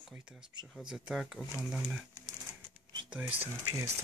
oko i teraz przechodzę tak, oglądamy, czy to jest ten pies.